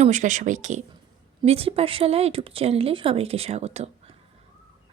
নমস্কার সবাইকে। বিথি পাঠশালা ইউটিউব চ্যানেলে সবাইকে স্বাগত।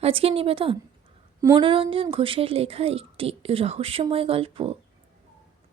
আজকে নিবেদন, মনোরঞ্জন ঘোষের লেখা একটি রহস্যময় গল্প,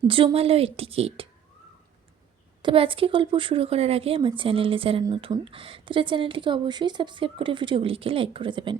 জমালয়ের টিকিট। তবে আজকে গল্প শুরু করার আগে আমার চ্যানেলে যারা নতুন, তারা চ্যানেলটিকে অবশ্যই সাবস্ক্রাইব করে ভিডিওগুলিকে লাইক করে দেবেন।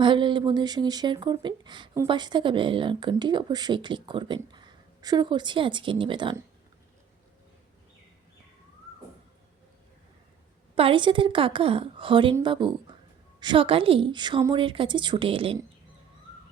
ভালো লাগলে বন্ধুদের সঙ্গে শেয়ার করবেন এবং পাশে থাকা বেল আইকনটি অবশ্যই ক্লিক করবেন। শুরু করছি আজকের নিবেদন। পারিজাতের কাকা হরেনবাবু সকালেই সমরের কাছে ছুটে এলেন।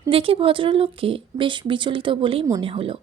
দেখে ভদ্রলোককে বেশ বিচলিত বলেই মনে হলো।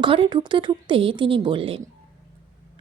ঘরে ঢুকতে ঢুকতে তিনি বললেন,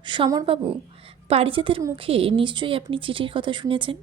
সমরবাবু, পারিজাতের মুখে নিশ্চয়ই আপনি চিঠির কথা শুনেছেন।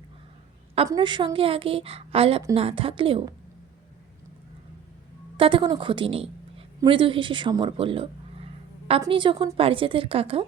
আপনার সঙ্গে আগে আলাপ না থাকলেও তাতে কোনো ক্ষতি নেই। মৃদু হেসে সমর বলল, আপনি যখন পারিজাতের কাকা,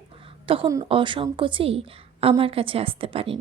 তখন অসংকোচেই আমার কাছে আসতে পারেন।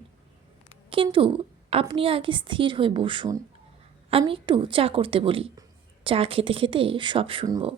কিন্তু আপনি আগে স্থির হয়ে বসুন। আমি একটু চা করতে বলি। চা খেতে খেতে সব শুনব।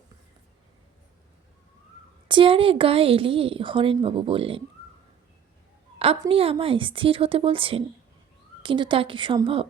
চেয়ারে গা এলিয়ে হরেনবাবু বললেন, আপনি আমায় স্থির হতে বলছেন, কিন্তু তা কি সম্ভব?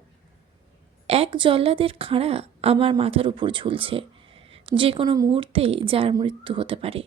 এক জল্লাদের খাঁড়া আমার মাথার উপর ঝুলছে। যে কোনো মুহূর্তে যার মৃত্যু হতে পারে,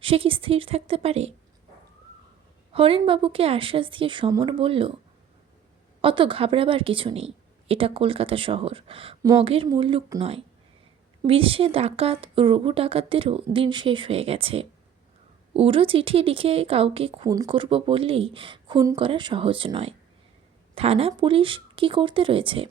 সে কি স্থির থাকতে পারে? হরেনবাবুকে আশ্বাস দিয়ে সমর বলল, অত ঘাবড়াবার কিছু নেই, এটা কলকাতা শহর, মগের মুল্লুক নয়। বিশ্বে ডাকাত, রঘু ডাকাতদেরও দিন শেষ হয়ে গেছে। উড়ো চিঠি লিখে কাউকে খুন করব বললেই খুন করা সহজ নয়। থানা পুলিশ কি করতে রয়েছে?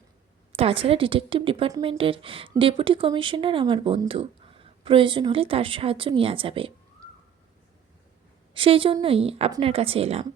তাছাড়া ডিটেকটিভ ডিপার্টমেন্টের ডেপুটি কমিশনার আমার বন্ধু, প্রয়োজন হলে তার সাহায্য নেওয়া যাবে। সেই জন্যই আপনার কাছে এলাম।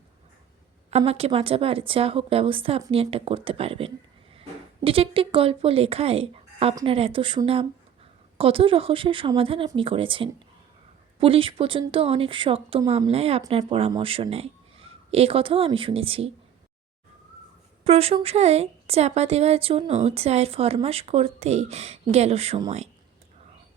আমাকে বাঁচাবার যা হোক ব্যবস্থা আপনি একটা করতে পারবেন। ডিটেকটিভ গল্প লেখায় আপনার এত সুনাম, কত রহস্যের সমাধান আপনি করেছেন। পুলিশ পর্যন্ত অনেক শক্ত মামলায় আপনার পরামর্শ নেয়। এ কথাও আমি শুনেছি। প্রশংসায় চাপা দেওয়ার জন্য চায়ের ফরমাস করতে গেল সময়।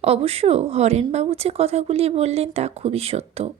অবশ্য হরেনবাবু যে কথাগুলি বললেন তা খুবই সত্য।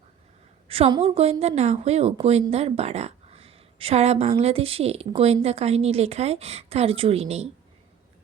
সমর গোয়েন্দা না হয়েও গোয়েন্দার বাড়া। সারা বাংলাদেশে গোয়েন্দা কাহিনী লেখায় তার জুড়ি নেই।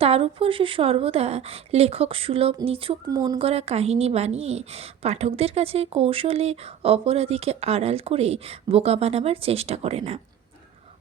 তার উপর সে সর্বদা লেখক সুলভ নিছক মন গড়া কাহিনী বানিয়ে পাঠকদের কাছে কৌশলে অপরাধীকে আড়াল করে বোকা বানাবার চেষ্টা করে না।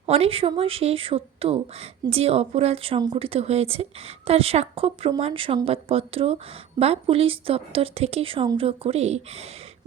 অনেক সময় সেই সত্য যে অপরাধ সংঘটিত হয়েছে তার সাক্ষ্য, প্রমাণ, সংবাদপত্র বা পুলিশ দপ্তর থেকে সংগ্রহ করে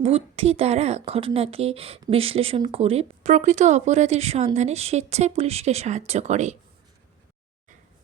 বুদ্ধি দ্বারা ঘটনাকে বিশ্লেষণ করে প্রকৃত অপরাধীর সন্ধানে স্বেচ্ছায় পুলিশকে সাহায্য করে।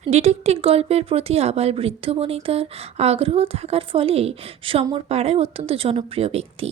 ডিটেকটিভ গল্পের প্রতি আবাল বৃদ্ধ বনিতার আগ্রহ থাকার ফলে সমর পাড়ায় অত্যন্ত জনপ্রিয় ব্যক্তি।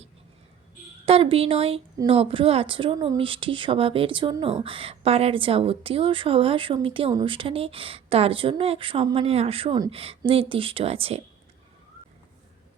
তার বিনয় নম্র আচরণ ও মিষ্টি স্বভাবের জন্য পাড়ার যাবতীয় সভা সমিতি অনুষ্ঠানে তার জন্য এক সম্মানের আসন নির্দিষ্ট আছে।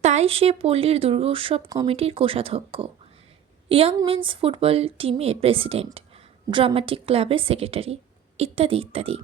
তাই সে পল্লীর দুর্গোৎসব কমিটির কোষাধ্যক্ষ। ইয়াং মেন্স ফুটবল টিমের প্রেসিডেন্ট, ড্রামাটিক ক্লাবের সেক্রেটারি, ইত্যাদি ইত্যাদি।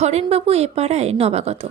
হরেনবাবু এ পাড়ায় নবাগত।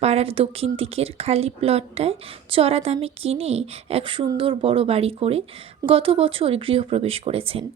পাড়ার দক্ষিণ দিকের খালি প্লটটায় চড়া দামে কিনে এক সুন্দর বড় বাড়ি করে গত বছর গৃহপ্রবেশ করেছেন।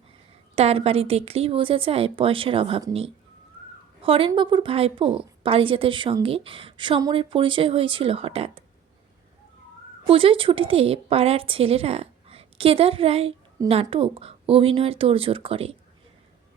তার বাড়ি দেখলেই বোঝা যায় পয়সার অভাব নেই। হরেনবাবুর ভাইপো পারিজাতের সঙ্গে সমরের পরিচয় হয়েছিল হঠাৎ। পুজোর ছুটিতে পাড়ার ছেলেরা কেদার রায় নাটক অভিনয়ের তোড়জোড় করে।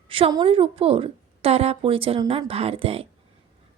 সমরের উপর তারা পরিচালনার ভার দেয়।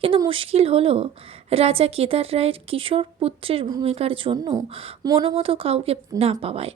কিন্তু মুশকিল হলো, রাজা কেদার রায়ের কিশোর পুত্রের ভূমিকার জন্য মনোমতো কাউকে না পাওয়ায়।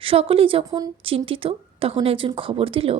সকলেই যখন চিন্তিত, তখন একজন খবর দিল,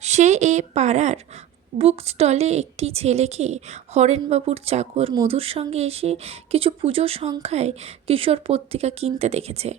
সে এ পাড়ার বুক স্টলে একটি ছেলেকে হরেনবাবুর চাকর মধুর সঙ্গে এসে কিছু পুজো সংখ্যায় কিশোর পত্রিকা কিনতে দেখেছে।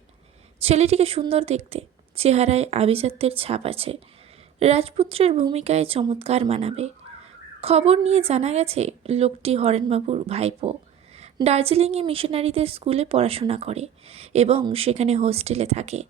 ছেলেটিকে সুন্দর দেখতে, চেহারায় আভিজাত্যের ছাপ আছে। রাজপুত্রের ভূমিকায় চমৎকার মানাবে। খবর নিয়ে জানা গেছে, লোকটি হরেনবাবুর ভাইপো। দার্জিলিংয়ে মিশনারিদের স্কুলে পড়াশোনা করে এবং সেখানে হোস্টেলে থাকে।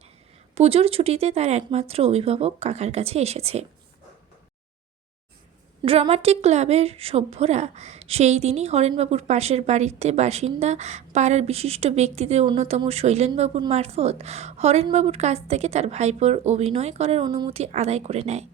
পুজোর ছুটিতে তার একমাত্র অভিভাবক কাকার কাছে এসেছে। ড্রামাটিক ক্লাবের সভ্যরা সেই দিনই হরেনবাবুর পাশের বাড়িতে বাসিন্দা পাড়ার বিশিষ্ট ব্যক্তিদের অন্যতম শৈলেনবাবুর মারফত হরেনবাবুর কাছ থেকে তার ভাইপোর অভিনয় করার অনুমতি আদায় করে নেয়।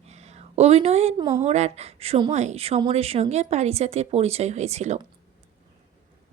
অভিনয়ের মহড়ার সময় সমরের সঙ্গে পারিজাতের পরিচয় হয়েছিল।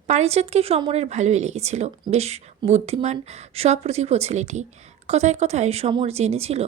পারিজাতকে সমরের ভালোই লেগেছিল। বেশ বুদ্ধিমান, সপ্রতিভ ছেলেটি। কথায় কথায় সমর জেনেছিল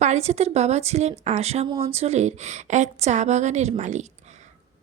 পারিজাতের বাবা ছিলেন আসাম অঞ্চলের এক চা বাগানের মালিক।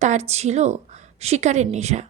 তার ছিল শিকারের নেশা।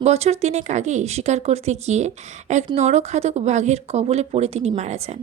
বছর তিনেক আগে শিকার করতে গিয়ে এক নরখাদক বাঘের কবলে পড়ে তিনি মারা যান।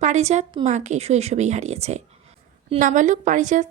পারিজাত মাকে শৈশবেই হারিয়েছে। নাবালক পারিজাত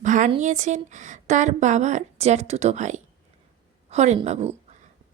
ভার নিয়েছেন তার বাবার জ্যাঠতুতো ভাই, হরেনবাবু।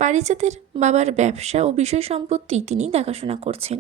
পারিজাতের বাবার ব্যবসা ও বিষয় সম্পত্তি তিনি দেখাশোনা করছেন।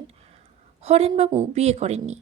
হরেনবাবু বিয়ে করেননি।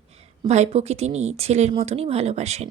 ভাইপোকে তিনি ছেলের মতনই ভালোবাসেন।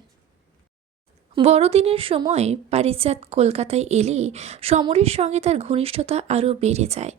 বড়দিনের সময় পারিজাত কলকাতায় এলে সমরের সঙ্গে তার ঘনিষ্ঠতা আরও বেড়ে যায়।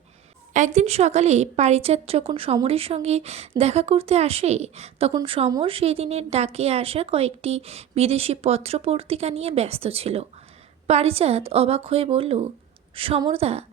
একদিন সকালে পারিজাত যখন সমরের সঙ্গে দেখা করতে আসে, তখন সমর সেই দিনের ডাকে আসা কয়েকটি বিদেশি পত্র পত্রিকা নিয়ে ব্যস্ত ছিল। পারিজাত অবাক হয়ে বলল, সমরদা,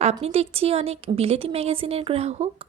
আপনি দেখছি অনেক বিলেতি ম্যাগাজিনের গ্রাহক?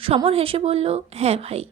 সমর হেসে বলল হ্যাঁ ভাই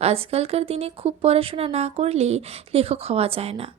আজকালকার দিনে খুব পড়াশোনা না করলে লেখক হওয়া যায় না।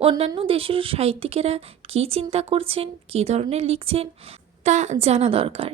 অন্যান্য দেশের সাহিত্যিকেরা কী চিন্তা করছেন, কী ধরনের লিখছেন, তা জানা দরকার।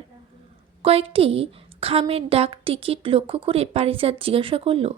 কয়েকটি খামের ডাক টিকিট লক্ষ্য করে পারিজাত জিজ্ঞাসা করল,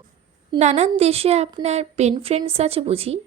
নানান দেশে আপনার পেন ফ্রেন্ডস আছে বুঝি?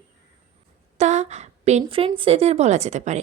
তা পেন ফ্রেন্ডস এদের বলা যেতে পারে।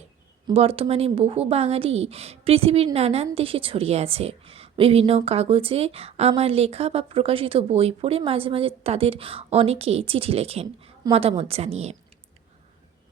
বর্তমানে বহু বাঙালি পৃথিবীর নানান দেশে ছড়িয়ে আছে। বিভিন্ন কাগজে আমার লেখা বা প্রকাশিত বই পড়ে মাঝে মাঝে তাদের অনেকেই চিঠি লেখেন, মতামত জানিয়ে।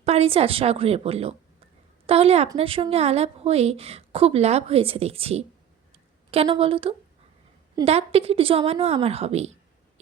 পারিজাত সাগরে বলল, তাহলে আপনার সঙ্গে আলাপ হয়ে খুব লাভ হয়েছে দেখছি। কেন বলো তো? ডাক টিকিট জমানো আমার হবেই।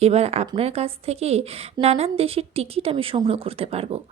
এবার আপনার কাছ থেকে নানান দেশের টিকিট আমি সংগ্রহ করতে পারব।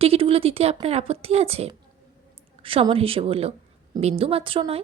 টিকিটগুলো দিতে আপনার আপত্তি আছে? সমর হেসে বলল, বিন্দুমাত্র নয়।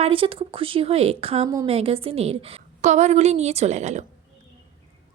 পারিজাত খুব খুশি হয়ে খাম ও ম্যাগাজিনের কভারগুলি নিয়ে চলে গেল।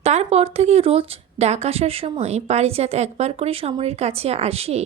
তারপর থেকে রোজ ডাক আসার সময় পারিজাত একবার করে সমরের কাছে আসে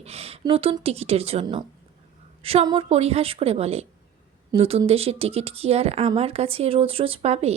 নতুন টিকিটের জন্য। সমর পরিহাস করে বলে, নতুন দেশের টিকিট কি আর আমার কাছে রোজ রোজ পাবে?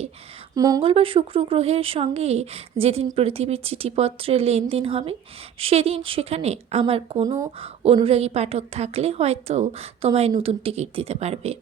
মঙ্গলবার শুক্র গ্রহের সঙ্গে যেদিন পৃথিবীর চিঠিপত্রের লেনদেন হবে, সেদিন সেখানে আমার কোনো অনুরাগী পাঠক থাকলে হয়তো তোমায় নতুন টিকিট দিতে পারবে।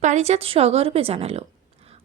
পারিজাত সগর্বে জানালো,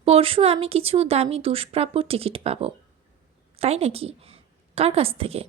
পরশু আমি কিছু দামি দুষ্প্রাপ্য টিকিট পাবো। তাই নাকি? কার কাছ থেকে?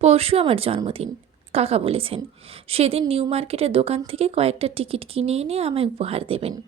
পরশু আমার জন্মদিন। কাকা বলেছেন, সেদিন নিউ মার্কেটের দোকান থেকে কয়েকটা টিকিট কিনে এনে আমায় উপহার দেবেন।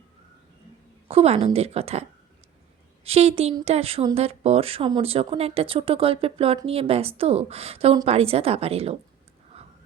খুব আনন্দের কথা। সেই দিনটার সন্ধ্যার পর সমর যখন একটা ছোট গল্পের প্লট নিয়ে ব্যস্ত, তখন পারিজাত আবার এলো।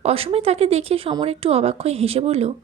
অসময় তাকে দেখে সমর একটু অবাক হয়ে হেসে বলল,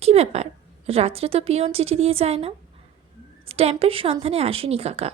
কী ব্যাপার? রাত্রে তো পিয়ন চিঠি দিয়ে যায় না। স্ট্যাম্পের সন্ধানে আসেনি কাকা।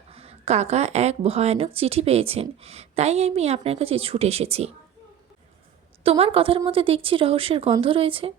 কাকা এক ভয়ানক চিঠি পেয়েছেন, তাই আমি আপনার কাছে ছুটে এসেছি। তোমার কথার মধ্যে দেখছি রহস্যের গন্ধ রয়েছে।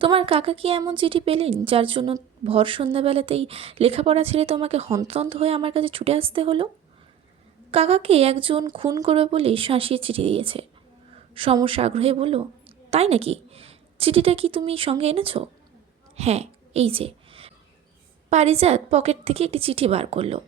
তোমার কাকা কি এমন চিঠি পেলেন, যার জন্য ভর সন্ধ্যাবেলাতেই লেখাপড়া ছেড়ে তোমাকে হন্তন্ত হয়ে আমার কাছে ছুটে আসতে হলো? কাকাকে একজন খুন করবে বলে শাঁসিয়ে চিঠি দিয়েছে। সমস্যা আগ্রহে বলল, তাই নাকি? চিঠিটা কি তুমি সঙ্গে এনেছো? হ্যাঁ এই যে। পারিজাত পকেট থেকে একটি চিঠি বার করল।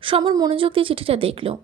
সমর মনোযোগ দিয়ে চিঠিটা দেখল।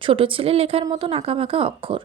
ছোট ছেলে লেখার মতন আঁকাবাঁকা অক্ষর।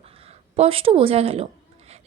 স্পষ্ট বোঝা গেল,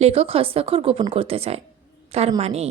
লেখক হস্তাক্ষর গোপন করতে চায়। তার মানে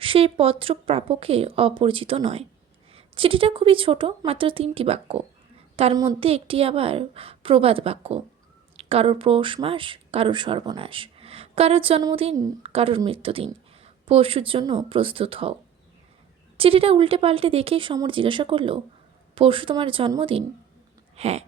সে পত্র প্রাপকে অপরিচিত নয়। চিঠিটা খুবই ছোট, মাত্র তিনটি বাক্য। তার মধ্যে একটি আবার প্রবাদ বাক্য। কারোর পৌষ মাস, কারোর সর্বনাশ। কারোর জন্মদিন, কারোর মৃত্যুদিন। পরশুর জন্য প্রস্তুত হও। চিঠিটা উল্টে পাল্টে দেখে সমর জিজ্ঞাসা করল, পরশু তোমার জন্মদিন? হ্যাঁ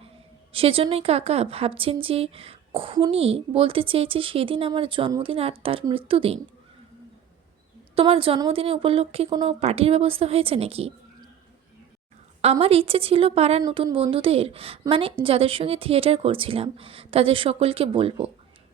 সেজন্যই কাকা ভাবছেন যে খুনি বলতে চেয়েছে সেদিন আমার জন্মদিন আর তার মৃত্যুদিন। তোমার জন্মদিনে উপলক্ষে কোনো পার্টির ব্যবস্থা হয়েছে নাকি? আমার ইচ্ছে ছিল পাড়ার নতুন বন্ধুদের মানে যাদের সঙ্গে থিয়েটার করছিলাম, তাদের সকলকে বলব।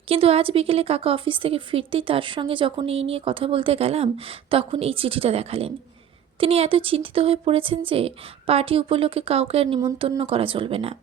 কিন্তু আজ বিকেলে কাকা অফিস থেকে ফিরতেই তার সঙ্গে যখন এই নিয়ে কথা বলতে গেলাম, তখন এই চিঠিটা দেখালেন। তিনি এত চিন্তিত হয়ে পড়েছেন যে পার্টি উপলক্ষে কাউকে আর নিমন্ত্রণ করা চলবে না।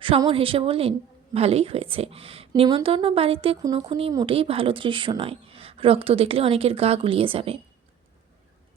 সমর হেসে বললেন, ভালোই হয়েছে। নিমন্ত্রণ বাড়িতে খুনোখুনি মোটেই ভালো দৃশ্য নয়। রক্ত দেখলে অনেকের গা গুলিয়ে যাবে।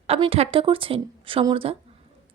আপনি ঠাট্টা করছেন, সমরদা?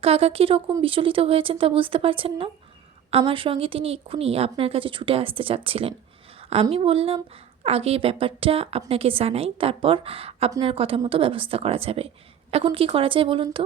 কাকা কী রকম বিচলিত হয়েছেন তা বুঝতে পারছেন না? আমার সঙ্গে তিনি এক্ষুনি আপনার কাছে ছুটে আসতে চাচ্ছিলেন। আমি বললাম, আগে ব্যাপারটা আপনাকে জানাই, তারপর আপনার কথা মতো ব্যবস্থা করা যাবে। এখন কি করা যায় বলুন তো?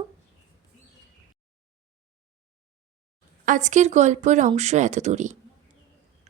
আজকের গল্পের অংশ এত দূরই।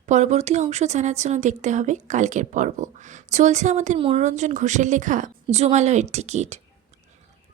পরবর্তী অংশ জানার জন্য দেখতে হবে কালকের পর্ব। চলছে আমাদের মনোরঞ্জন ঘোষের লেখা জুমালয়ের টিকিট।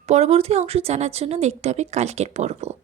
পরবর্তী অংশ জানার জন্য দেখতে হবে কালকের পর্ব।